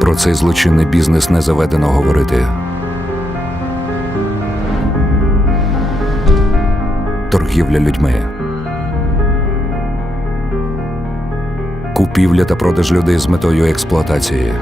Про цей злочинний бізнес не заведено говорити. Торгівля людьми. Купівля та продаж людей з метою експлуатації.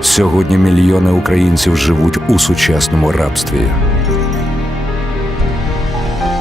Сьогодні мільйони українців живуть у сучасному рабстві.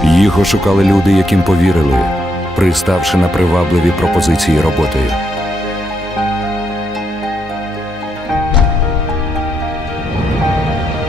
Їх ошукали люди, яким повірили, приставши на привабливі пропозиції роботи.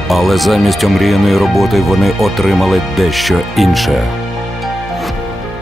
Але замість омріяної роботи вони отримали дещо інше: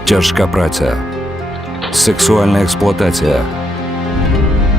тяжка праця, сексуальна експлуатація.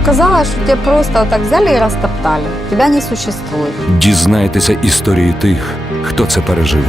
Казалось, что тебя просто так взяли и растоптали. Тебя не существует. Дізнайтеся історії тих, хто це пережив.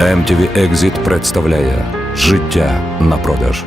MTV Exit представляє життя на продаж.